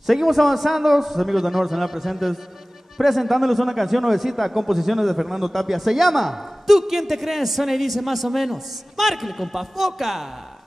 Seguimos avanzando, sus amigos de honor están presentes, presentándoles una canción nuevecita, composiciones de Fernando Tapia. Se llama ¿Tú quién te crees? Suena dice más o menos. Márquele, compa, foca.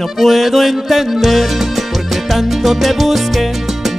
No puedo entender por qué tanto te busqué.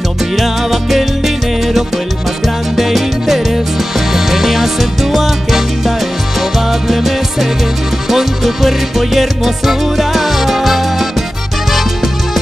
No miraba que el dinero fue el más grande interés que tenías en tu agenda. Es probable me cegué con tu cuerpo y hermosura.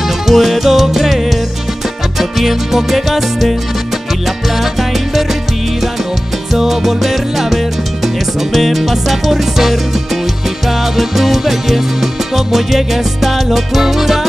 No puedo creer tanto tiempo que gasté y la plata invertida no pienso volverla a ver. Eso me pasa por ser muy fijado en tu belleza, como llega esta locura.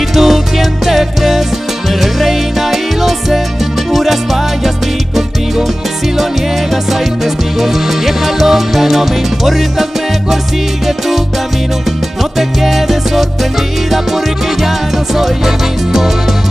¿Y tú quién te crees? No eres reina y lo sé, puras fallas vi contigo. Si lo niegas hay testigos, vieja loca no me importas, mejor sigue tu camino. No te quedes sorprendida porque ya no soy el mismo.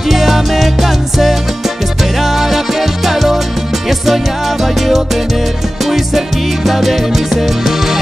Ya me cansé soñaba yo tener muy cerquita de mi ser.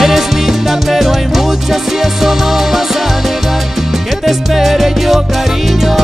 Eres linda pero hay muchas y eso no vas a negar. Que te espere yo cariño,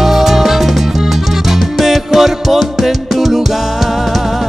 mejor ponte en tu lugar.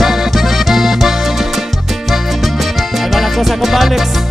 Ahí va la cosa con Alex.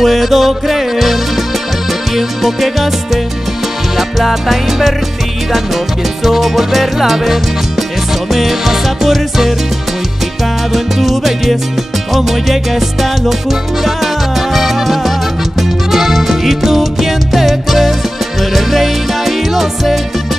Puedo creer tanto tiempo que gasté y la plata invertida no pienso volverla a ver. Eso me pasa por ser muy fijado en tu belleza, como llega esta locura. ¿Y tú quién te crees? No eres reina y lo sé,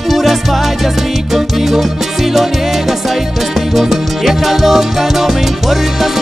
puras fallas vi contigo. Si lo niegas hay testigos, vieja loca no me importas,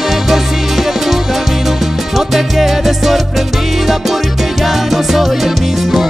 te quedes sorprendida porque ya no soy el mismo.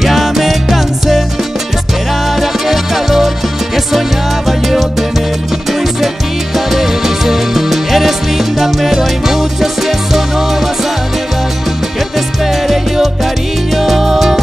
Ya me cansé de esperar aquel calor que soñaba yo tener muy cerquita de mi ser. Eres linda pero hay muchas y eso no vas a negar. Que te espere yo cariño,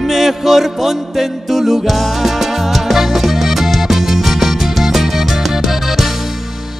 mejor ponte en tu lugar.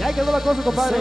Ya quedó la cosa, compadre.